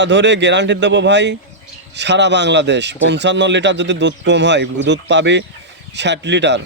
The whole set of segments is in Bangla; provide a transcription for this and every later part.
জোড়া ধরে গ্যারান্টি দেবো ভাই সারা বাংলাদেশ। পঞ্চান্ন লিটার যদি দুধ কম হয় দুধ পাবে ষাট লিটার।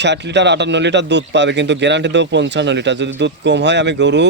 ষাট লিটার আটান্ন লিটার দুধ পাবে কিন্তু গ্যারান্টি দেবো পঞ্চান্ন লিটার। যদি দুধ কম হয় আমি গরু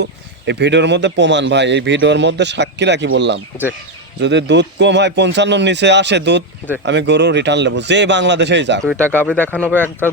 এই ভিডিওর মধ্যে প্রমাণ ভাই এই ভিডিওর মধ্যে সাক্ষী রাখি বললাম। যদি দুধ কম হয় পঞ্চান্নর নিচে আসে দুধ আমি গরু রিটার্ন নেব। যে বাংলাদেশেই যাক। দুইটা গাবি দেখানো হবে একটা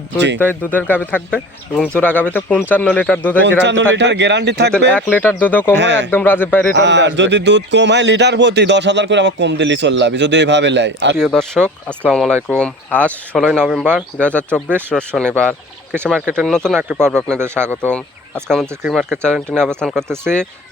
দুধের গাবি থাকবে এবং জোড়া গাবিতে পঞ্চান্ন লিটার দুধের পঞ্চান্ন লিটার গ্যারান্টি থাকবে। এক লিটার দুধও কম হয় হ্যাঁ। একদম রাজীব ভাই রিটার্ন যদি দুধ কম হয় লিটার প্রতি দশ হাজার করে আমার কম দিলি চল যাবে যদি এইভাবে লাই আর প্রিয় দর্শক আসসালামু আলাইকুম। আজ ষোলোই নভেম্বর দু হাজার চব্বিশ শনিবার। কৃষি মার্কেটের নতুন একটি পর্ব আপনাদের স্বাগতম। আজকে আমাদের কৃষি মার্কেট চ্যানেলটি নিয়ে অবস্থান করতেছি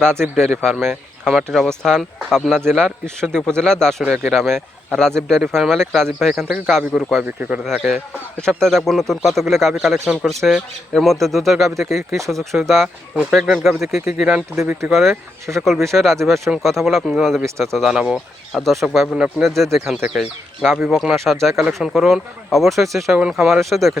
রাজীব ডেয়ারি ফার্মে। খামারটির অবস্থান পাবনা জেলার ঈশ্বরদী উপজেলার দাসুরিয়া গ্রামে। আর রাজীব ডেয়ারি ফার্ম মালিক রাজীব ভাই এখান থেকে গাবি গরু কয় বিক্রি করে থাকে। এ সপ্তাহে দেখব নতুন কতগুলো গাবি কালেকশন করছে। এর মধ্যে দুধের গাবিতে কী কী সুযোগ সুবিধা এবং প্রেগনেন্ট গাবিতে কী কী গ্যারান্টি দিয়ে বিক্রি করে সে সকল বিষয়ে রাজীব ভাইয়ের সঙ্গে কথা বলে আপনাদের মাঝে বিস্তারিত জানাব। আর দর্শক ভাই বোন, আপনার যে যেখান থেকেই গাবি বকনা সার যাই কালেকশন করুন, অবশ্যই চেষ্টা করুন খামার এসে দেখে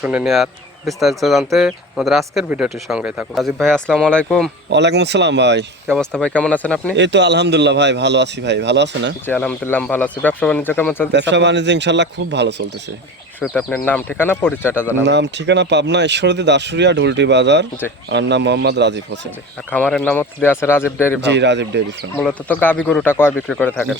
শুনে নেওয়ার বিস্তারিত জানতে আমাদের আজকের ভিডিওটির সঙ্গেই থাকুন। রাজীব ভাই আসসালামু আলাইকুম। ওয়ালাইকুম আসসালাম ভাই। কি অবস্থা ভাই কেমন আছেন আপনি? এই তো আলহামদুলিল্লাহ ভাই ভালো আছি ভাই ভালো আছে না জি আলহামদুলিল্লাহ ভালো আছি। ব্যবসা বাণিজ্য কেমন চলছে? ব্যবসা বাণিজ্য ইনশাল্লাহ খুব ভালো চলতেছে। শুরুতে আপনার নাম ঠিকানা পরিচয়টা জানাবেন। নাম ঠিকানা পাবনা ঈশ্বরদী দাসুরিয়া ঢুলটি বাজার। জি। আর নাম মোহাম্মদ রাজীব হোসেন। আর খামারের নাম হচ্ছে আছে রাজীব ডেয়ারি জি রাজীব ডেয়ারি ফার্ম। মূলত তো গাবি গরুটা কয় বিক্রি করে থাকেন?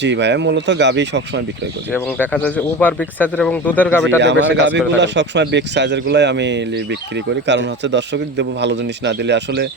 জি ভাই মূলত গাবি সবসময় বিক্রয় করি। এবং দেখা যায় যে ওভার বিগ সাইজের এবং দুধের গাবিটা বেশি গাবিগুলো সবসময় বিগ সাইজের গুলাই আমি লি- বিক্রি করি। কারণ হচ্ছে দর্শক দেবো ভালো জিনিস না দিলে আসলে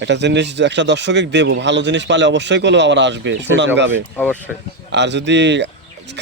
একটা জিনিস একটা দর্শকে দেবো ভালো জিনিস পালে অবশ্যই করলেও আবার আসবে সুনাম গাবে। অবশ্যই। আর যদি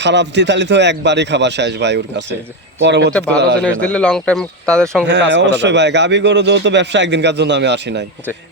খারাপ দিই তাহলে তো একবারই খাবার শেষ ভাই ওর কাছে। পরবর্তী ভালো জিনিস দিলে লং টাইম তাদের সঙ্গে কাজ হ্যাঁ করা অবশ্যই ভাই। গাবি গরু যেহেতু ব্যবসা একদিন কার জন্য আমি আসি নাই।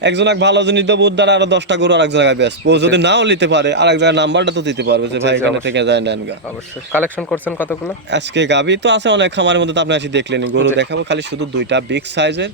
একজন এক ভালো জিনিস দেবো দ্বারা আরও দশটা গরু আরেক জায়গায় ব্যস্ত ও যদি নাও নিতে পারে আর এক জায়গায় নাম্বারটা তো দিতে পারবে যে ভাই এখানে থেকে যায় নেন গা। অবশ্যই। কালেকশন করছেন কতগুলো? আজকে গাবি তো আছে অনেক খামারের মধ্যে তো আপনি আসি দেখলেনি গরু দেখাবো খালি শুধু দুইটা বিগ সাইজের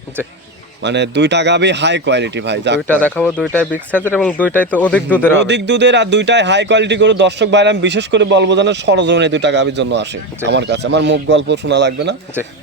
মানে দুইটা গাবি হাই কোয়ালিটি ভাই দুইটা দেখাবো দুইটাই বিগ সাইজের এবং দুইটাই তো অধিক দুধের অধিক দুধের আর দুইটাই হাই কোয়ালিটি গরু। দর্শক ভাইরা আমি বিশেষ করে বলব যেন সরজমিনে দুইটা গাবির জন্য আসে আমার কাছে। আমার মুখ গল্প শোনা লাগবে না।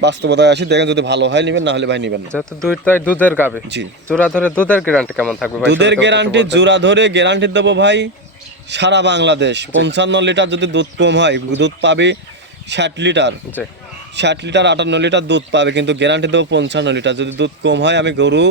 বাস্তবতায় আসি দেখেন যদি ভালো হয় নিবেন না হলে ভাই নিবেন না। যেহেতু দুইটাই দুধের গাবে। জি। জোড়া ধরে দুধের গ্যারান্টি কেমন থাকবে ভাই? দুধের গ্যারান্টি জোড়া ধরে গ্যারান্টি দেবো ভাই সারা বাংলাদেশ। পঞ্চান্ন লিটার যদি দুধ কম হয় দুধ পাবে ষাট লিটার। ষাট লিটার, আটান্ন লিটার দুধ পাবে, কিন্তু গ্যারান্টি দেবো পঞ্চান্ন লিটার। যদি দুধ কম হয়, আমি গরু,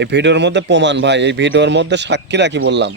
এই ভিডিওর মধ্যে প্রমাণ ভাই, এই ভিডিওর মধ্যে সাক্ষী রাখি বললাম।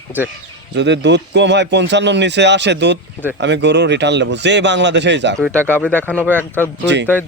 যদি দুধ কম হয় পঞ্চান্নর নিচে আসে দুধ আমি গরু রিটার্ন নেব। যে বাংলাদেশেই যাক। দুইটা গাবি দেখানো হবে একটা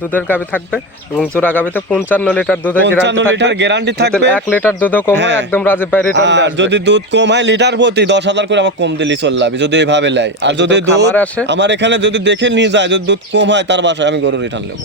দুধের গাবি থাকবে এবং জোড়া গাবিতে পঞ্চান্ন লিটার দুধের পঞ্চান্ন লিটার গ্যারান্টি থাকবে। এক লিটার কম হয় হ্যাঁ। একদম রিটার্ন যদি দুধ কম হয় লিটার প্রতি দশ হাজার করে আমার কম দিলি চল যাবে যদি এইভাবে লাই আর যদি দুধ আসে? আমার এখানে যদি দেখে নিয়ে যায় যদি দুধ কম হয় তার বাসায় আমি গরু রিটার্ন নেব।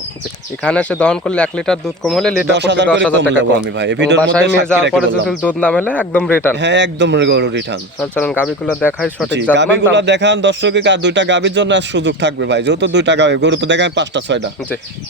এখানে এসে দহন করলে এক লিটার দুধ কম হলে লিটার দশ হাজার টাকা নেব ভাই। এই ভিডিওর মধ্যে যাওয়ার পরে যদি দুধ না মেলে একদম রিটার্ন হ্যাঁ একদম গরু রিটার্ন চলেন গাবিগুলো দেখাই সঠিক গাবিগুলো দেখান দর্শকে দুইটা গাবির জন্য আর সুযোগ থাকবে ভাই। যেহেতু দুইটা গাবি গরু তো দেখান পাঁচটা ছয়টা।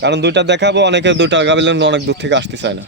কারণ দুইটা দেখাবো অনেকে দুইটা অনেক দূর থেকে আসতে চায় না।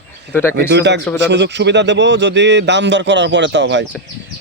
দুইটা সুযোগ সুবিধা দেবো? যদি দাম দর করার পরে তাও ভাই।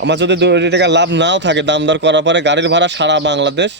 আমার যদি দুই টাকা লাভ নাও থাকে দাম দর করার পরে গাড়ির ভাড়া সারা বাংলাদেশ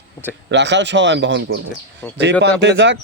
রাখাল সহ আমি বহন করব। যে যাক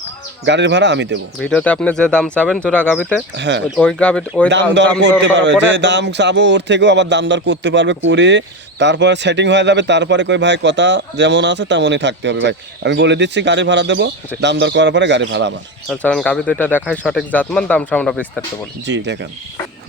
গাড়ির ভাড়া আমি দেবো। ভিডিওতে আপনি যে দাম চাবেন জোড়া গাবিতে হ্যাঁ। ওই- ওই গাবি ওই দাম দর করতে পারবে। যে দাম চাবো ওর থেকেও আবার দাম দর করতে পারবে করে তারপর সেটিং হয়ে যাবে তারপরে কই ভাই কথা যেমন আছে তেমনই থাকতে হবে ভাই। আমি বলে দিচ্ছি গাড়ি ভাড়া দেবো দাম দর করার পরে গাড়ি ভাড়া আবার। চলেন গাবি দুইটা দেখাই সঠিক জাতমান দাম সামনে বিস্তারিত বলি। জি দেখেন।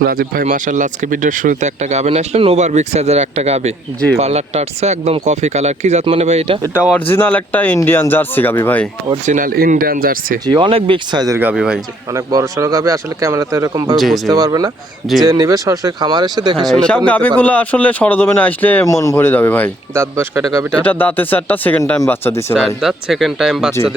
রাজীব ভাই মাশাল্লাহ আজকে ভিডিওর শুরুতে একটা গাবি নিয়ে আসলেন ওভার বিগ সাইজের একটা গাবি। জি কালারটা আসছে একদম কফি কালার কি জাত মানে ভাই এটা? এটা অরিজিনাল একটা ইন্ডিয়ান জার্সি গাবি ভাই। অরিজিনাল ইন্ডিয়ান জার্সি জি অনেক বিগ সাইজের গাবি ভাই। অনেক বড় সড়ো গাবি আসলে ক্যামেরাতে এরকম ভাবে বুঝতে পারবে না। যে নিবে সরাসরি খামার এসে দেখে হ্যাঁ, শুনে নিতে গাবিগুলো আসলে সরজমিনে আসলে মন ভরে যাবে ভাই। দাঁত বয়স কয়টা গাবিটা এটা দাঁতে চারটা সেকেন্ড টাইম বাচ্চা দিছে ভাই। দাঁত সেকেন্ড টাইম বাচ্চা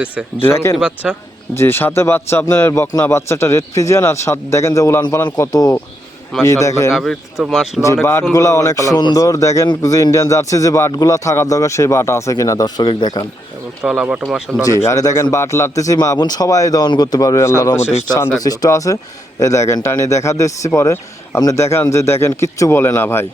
দিছে। দেখেন। বাচ্চা? জি সাথে বাচ্চা আপনার বকনা বাচ্চাটা রেড ফিজিয়ান আর সাথে দেখেন যে উলান পালান কত দেখেন। যে অনেক বাট সুন্দরগুলা অনেক সুন্দর। দেখেন যে ইন্ডিয়ান জার্সি যে বাটগুলা থাকার দরকার সেই বাট আছে কিনা দর্শক দেখান। জি আরে দেখেন বাট লাড়তেছি মা বোন সবাই দহন করতে পারবে আল্লাহ রহমতে আছে আছে। এ দেখেন টানি দেখা দিচ্ছি পরে। আপনি দেখান যে দেখেন কিচ্ছু বলে না ভাই।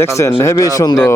দেখছেন? হেভি সুন্দর।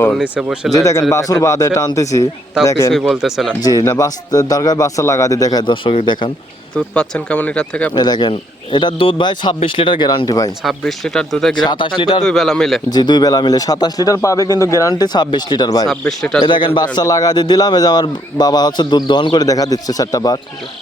যে দেখেন বাসুর বাদে টানতেছি দেখেন। বলতেছে না। জি না বাস দরকার বাচ্চা লাগা দিয়ে দেখায় দর্শক দেখান। দুধ পাচ্ছেন কেমন এটার থেকে আপনি? দেখেন এটা দুধ ভাই ছাব্বিশ লিটার গ্যারান্টি ভাই। ছাব্বিশ লিটার দুধে গ্রাম 27 লিটার। দুই বেলা মিলে। জি দুই বেলা মিলে। সাতাশ লিটার পাবে কিন্তু গ্যারান্টি ছাব্বিশ লিটার ভাই। 26 লিটার এই দেখেন বাচ্চা লাগা দিয়ে দিলাম এই যে আমার বাবা হচ্ছে দুধ দহন করে দেখা দিচ্ছে চারটা বার।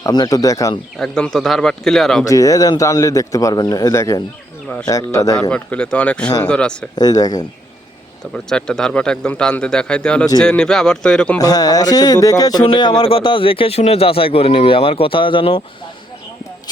আপনি একটু দেখান। একদম তো ধার ধারবাট ক্লিয়ার হবে। জি এই দেখেন টানলে দেখতে পারবেন এই দেখেন। দেখেন। তো অনেক সুন্দর আছে। এই দেখেন। তারপর চারটা ধারবাট একদম টান দিয়ে দেখাই দেওয়া হলো যে নিবে আবার তো এরকম ভাবে হ্যাঁ দেখে শুনে আমার কথা দেখে শুনে যাচাই করে নেবে। আমার কথা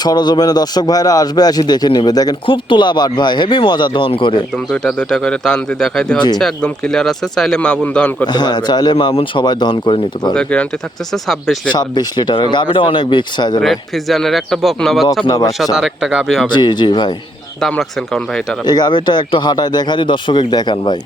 সরজমিনে দর্শক ভাইরা আসবে আসি দেখে নেবে। দেখেন খুব তুলা বাট ভাই হেভি মজা দহন করে। একদম দুইটা দুইটা করে টান দিয়ে দেখাই দেওয়া হচ্ছে একদম ক্লিয়ার আছে চাইলে মাবুন দহন করতে হ্যাঁ চাইলে মামুন সবাই দহন করে নিতে পারবে। দুধের গ্যারান্টি থাকতেছে ছাব্বিশ লিটার ছাব্বিশ লিটারের গাবিটা অনেক বিগ সাইজের রেড একটা বকনা বাচ্চা ভবিষ্যৎ আরেকটা গাবি হবে। জি জি ভাই। দাম রাখছেন কারণ ভাই এটার? এই গাবিটা একটু হাঁটায় দেখা দিই দর্শকের দেখান ভাই।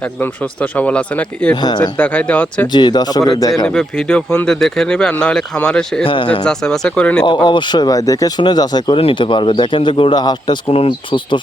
একদম সুস্থ সবল আছে নাকি? এ টু জেড দেখাই দেওয়া হচ্ছে। হ্যাঁ। জি, দর্শকের তারপরে দেখান। নেবে ভিডিও ফোন দিয়ে দেখে নেবে আর না হলে খামারে এসে টু জেড যাচাই বাছাই করে নিতে অ- অবশ্যই ভাই দেখে শুনে যাচাই করে নিতে পারবে। দেখেন যে গরুটা হাঁসটাস কোনো সুস্থ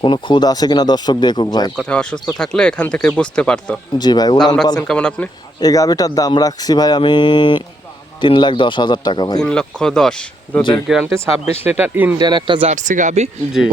কোনো খুদ আছে কিনা দর্শক দেখুক ভাই। কথায় অসুস্থ থাকলে এখান থেকে বুঝতে পারতো। জি ভাই উলান পাল রাখছেন কেমন আপনি? এই গাবিটার দাম রাখছি ভাই আমি তিন লাখ দশ হাজার টাকা ভাই। তিন লক্ষ দশ। দুধের গ্যারান্টি ছাব্বিশ লিটার ইন্ডিয়ান একটা জার্সি গাবি।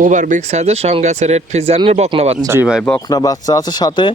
ওভার বিগ সাইজের সঙ্গে আছে রেড ফিজানের বকনা বাচ্চা। জি ভাই বকনা বাচ্চা আছে সাথে।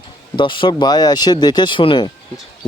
দর্শক ভাই এসে দেখে শুনে।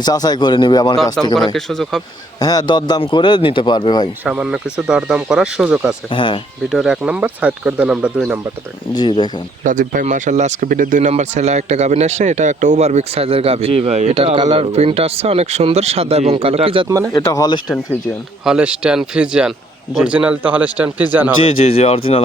যাচাই করে নিবে আমার কাছ থেকে ভাই। সুযোগ হবে? হ্যাঁ দরদাম করে নিতে পারবে ভাই। সামান্য কিছু দরদাম করার সুযোগ আছে। হ্যাঁ। ভিডিওর এক নাম্বার সাইড করে দেন আমরা দুই নাম্বারটা দেখি। জি দেখেন। রাজীব ভাই মাশাল্লাহ আজকে ভিডিও দুই নাম্বার ছেলে একটা গাবি আসছে এটা একটা ওভার বিগ সাইজের গাবি জি ভাই, এটার কালার প্রিন্ট আসছে অনেক সুন্দর সাদা এবং কালো। কি জাত মানে? এটা Holstein Friesian. Holstein Friesian. Original তো হলস্টাইন ফিজিয়ান হবে। জি জি জি অরিজিনাল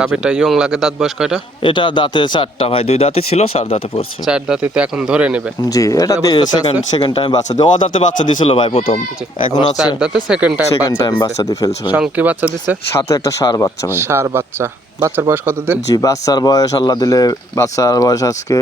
গাবিটা ইয়ং লাগে দাঁত বয়স কয়টা? এটা দাঁতে চারটা ভাই দুই দাঁতে ছিল চার দাঁতে পড়ছে। চার দাঁতিতে এখন ধরে নেবে। জি এটা সেকেন্ড সেকেন্ড টাইম বাচ্চা দিয়ে অদাঁতে বাচ্চা দিছিল ভাই প্রথম। এখন আছে চার দাঁতে সেকেন্ড টাইম সেকেন্ড টাইম বাচ্চা দিয়ে ফেলছে সংকি বাচ্চা দিছে? সাথে একটা সার বাচ্চা ভাই। সার বাচ্চা। বাচ্চার বয়স কতদিন? জি বাচ্চার বয়স আল্লাহ দিলে বাচ্চার বয়স আজকে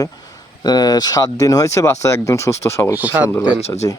সাত দিন হয়েছে বাচ্চা একদম সুস্থ সবল খুব সুন্দর বাচ্চা জি।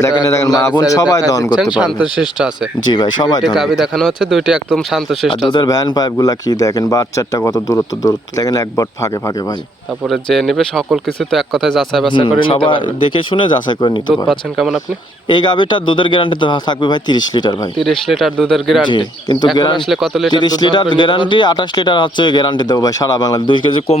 দেখেন এই দেখেন একদম মা বোন সবাই দহন করতে পারবে। শিষ্ট আছে। জি ভাই সবাই দহন গাবি দেখানো হচ্ছে দুইটি একদম শান্ত আর শিষ্ট আছে। দুধের ভ্যান পাইপ কি দেখেন? বাচ্চাটা কত দূরত্ব দূরত্ব। দেখেন এক ফাঁকে ফাঁকে ভাই। তারপরে যে নেবে সকল কিছু তো এক কথায় যাচাই বাছাই করে নিতে পারবে। দেখে শুনে যাচাই করে নিতে দুধ পাচ্ছেন কেমন আপনি? এই গাবিটার দুধের গ্যারান্টি থাকবে ভাই তিরিশ লিটার ভাই। তিরিশ লিটার দুধের গ্যারান্টি কিন্তু এখন কত লিটার তিরিশ দুধ লিটার দহন করে নিতে গ্যারান্টি আঠাশ লিটার হচ্ছে গ্যারান্টি দেবো ভাই সারা বাংলা দুই কেজি কম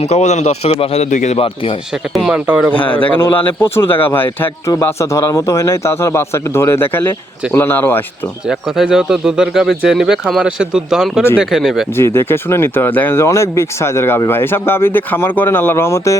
খাব যেন দর্শকের বাসায় দুই কেজি বাড়তি হয়। সেক্ষেত্রে মানটা ওইরকম হ্যাঁ দেখেন উলানে প্রচুর জায়গা ভাই ঠ্যাক বাচ্চা ধরার মতো হয় নাই তাছাড়া বাচ্চাকে ধরে দেখালে ওলান আরও আসতো। এক কথায় যেহেতু দুধের গাবি যে নিবে খামারে সে দুধ দহন করে দেখে নেবে। জি দেখে শুনে নিতে হবে দেখেন যে অনেক বিগ সাইজের গাবি ভাই। এসব গাবি দিয়ে খামার করেন আল্লাহ রহমতে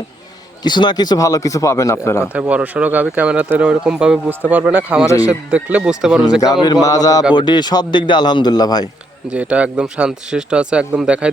কিছু না কিছু ভালো কিছু পাবেন আপনারা। কথায় বড় সড়ো গাবি ক্যামেরাতে ওইরকম ভাবে বুঝতে পারবে না। খামারের সাথে দেখলে বুঝতে পারবে যে গাবির মাজা বডি সব দিক দিয়ে আলহামদুলিল্লাহ ভাই। যে এটা একদম শান্তশিষ্ট আছে একদম দেখাই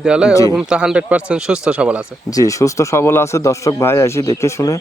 তো হান্ড্রেড পার্সেন্ট সুস্থ সবল আছে। জি সুস্থ সবল আছে। দর্শক ভাই আসি দেখে শুনে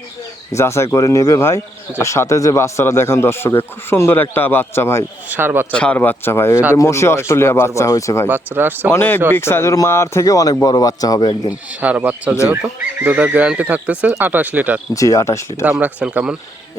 যাচাই করে নেবে ভাই। আর সাথে যে বাচ্চারা দেখেন দর্শকের খুব সুন্দর একটা বাচ্চা ভাই। সার বাচ্চা। সার বাচ্চা ভাই। মসি বয়স অস্ট্রেলিয়া বাচ্চা হয়েছে ভাই। বাচ্চারা আসছে অনেক বিগ সাইজের মার থেকে অনেক বড় বাচ্চা হবে একদিন। সার বাচ্চা যেহেতু দুধের গ্যারান্টি থাকতেছে আঠাশ লিটার। জি আঠাশ লিটার। দাম রাখছেন কেমন?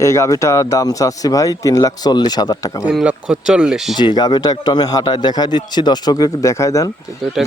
এই গাভীটা দাম চাচ্ছি ভাই তিন লাখ চল্লিশ হাজার টাকা তিন লক্ষ চল্লিশ। জি গাভীটা একটু আমি হাঁটায় দেখাই দিচ্ছি দর্শক দেখাই দেন।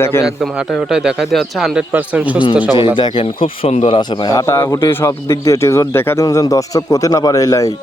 দেখেন। একদম হাঁটায় হাঁটায় দেখা দেওয়া হচ্ছে হান্ড্রেড পার্সেন্ট সুস্থ দেখেন খুব সুন্দর আছে ভাই। হাঁটা হুটি সব দিক দিয়ে টেজোর দেখা দিন দর্শক করতে না পারে এই লাই জি।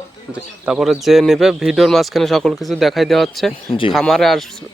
তারপরে যে নেবে ভিডিওর মাঝখানে সকল কিছু দেখাই দেওয়া হচ্ছে। খামারে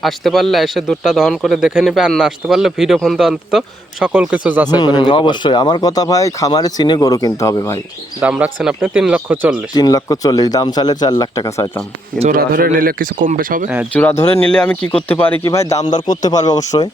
আসতে পারলে এসে দুধটা দহন করে দেখে নেবে আর না আসতে পারলে ভিডিও ফোন তো অন্তত সকল কিছু যাচাই করে পারবে। অবশ্যই। আমার কথা ভাই খামারে চিনে গরু কিনতে হবে ভাই। দাম রাখছেন আপনি তিন লক্ষ চল্লিশ। তিন লক্ষ চল্লিশ দাম চাইলে চার লাখ টাকা চাইতাম। জোড়া ধরে নিলে কিছু কম বেশ হবে? হ্যাঁ, জোড়া ধরে নিলে আমি কি করতে পারি কি ভাই? দাম দর করতে পারবে অবশ্যই।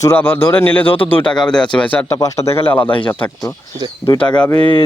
জোড়া ধরে নিলে যেহেতু দুই টাকা দেওয়া আছে ভাই চারটা পাঁচটা দেখালে আলাদা হিসাব থাকতো। দুই টাকা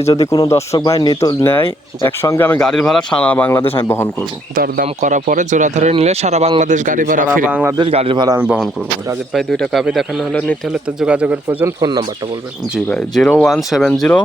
যদি কোনো দর্শক ভাই নিত নেয় একসঙ্গে আমি গাড়ির ভাড়া সারা বাংলাদেশ আমি বহন করব। দরদাম করার পরে জোড়া ধরে নিলে সারা বাংলাদেশ গাড়ি ভাড়া সারা বাংলাদেশ গাড়ির ভাড়া আমি বহন করব। রাজীব ভাই দুইটা কাপি দেখানো হলে নিতে হলে তো যোগাযোগের প্রয়োজন ফোন নাম্বারটা বলবেন। জি ভাই zero one seven zero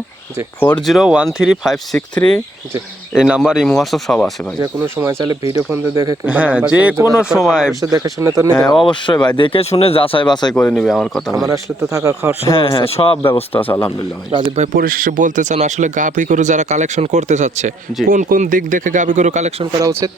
four zero one three five six three. এই নাম্বার ইমো হোয়াটসঅ্যাপ সব আছে ভাই। যে কোনো সময় চাইলে ভিডিও ফোন দিয়ে দেখে হ্যাঁ, যে কোনো সময়। দেখে শুনে তো নিতে হ্যাঁ অবশ্যই ভাই দেখে শুনে যাচাই বাছাই করে নিবে আমার কথা। আমার আসলে তো থাকা সময় হ্যাঁ হ্যাঁ সব ব্যবস্থা আছে আলহামদুলিল্লাহ ভাই। রাজীব ভাই পরিশেষে বলতে চান আসলে গাভি করে যারা কালেকশন করতে চাচ্ছে কোন কোন দিক দেখে গাভি গরু কালেকশন করা উচিত?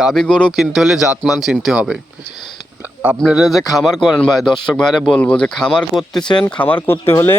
গাবি গরু কিনতে হলে জাতমান চিনতে হবে। আপনারা যে খামার করেন ভাই দর্শক ভাইরে বলব যে খামার করতেছেন খামার করতে হলে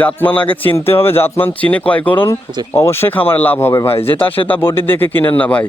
জাতমান আগে চিনতে হবে জাতমান চিনে কয় করুন অবশ্যই খামারে লাভ হবে ভাই। যেটা সেটা বডি দেখে কিনেন না ভাই।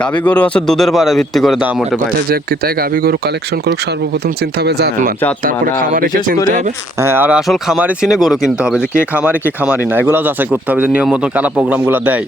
গাভী গরু আছে দুধের পাড়ে ভিত্তি করে দাম ওঠে ভাই। যে কি তাই গাবি গরু কালেকশন করুক সর্বপ্রথম চিন্তা হবে জাতমান। জাতমান। তারপরে খামারে বিশেষ চিনতে হবে। হ্যাঁ আর আসল খামারি চিনে গরু কিনতে হবে যে কে খামারি কে খামারি না। এগুলো যাচাই করতে হবে যে নিয়ম মতো কারা প্রোগ্রামগুলো দেয়।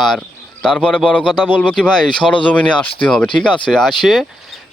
আর তারপরে বড় কথা বলব কি ভাই সরজমিনে আসতে হবে ঠিক আছে? আসে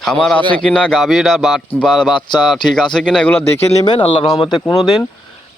খামার আছে কিনা গাভীর আর বা- বাচ্চা ঠিক আছে কিনা এগুলো দেখে নেবেন আল্লাহ রহমতে কোনোদিন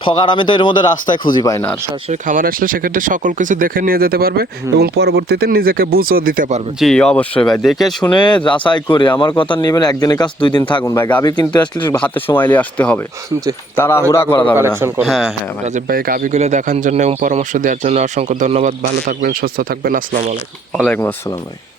ঠকার আমি তো এর মধ্যে রাস্তায় খুঁজি পাই না আর। সরাসরি খামার আসলে সেক্ষেত্রে সকল কিছু দেখে নিয়ে যেতে পারবে এবং পরবর্তীতে নিজেকে বুঝও দিতে পারবে। জি অবশ্যই ভাই। দেখে শুনে যাচাই করে আমার কথা নেবেন একদিনের কাজ দুই দিন থাকুন ভাই। গাভী কিন্তু আসলে হাতে সময় নিয়ে আসতে হবে। তারা তাড়াহুড়া করা যাবে না। হ্যাঁ হ্যাঁ ভাই। রাজীব ভাই গাবিগুলো দেখার জন্য এবং পরামর্শ দেওয়ার জন্য অসংখ্য ধন্যবাদ। ভালো থাকবেন সুস্থ থাকবেন। আসসালামু আলাইকুম। ওয়ালাইকুম আসসালাম ভাই।